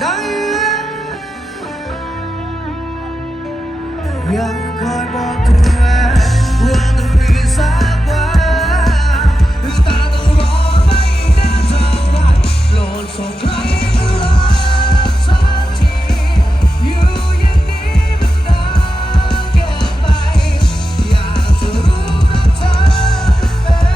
ได้ยังคอยบอกเธอ